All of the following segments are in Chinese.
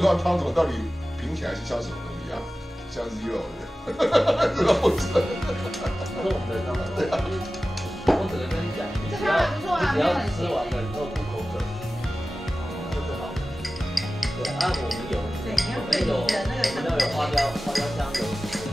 道汤怎么到底品起来是像什么东西啊？像 zero 的，这个不知道。这是我们的汤的，对啊。我只能跟你讲，你只要你只要吃完了以后不口渴，就是好。对，啊，我们有，对，你要对你的那个汤头有花椒花椒香有，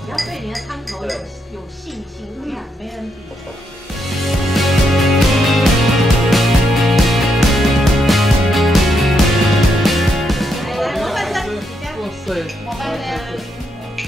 你要对你的汤头有有信心，你看没人比。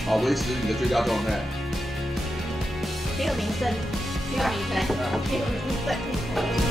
好，维持你的最佳状态。挺有名声，挺有名声，挺有名声。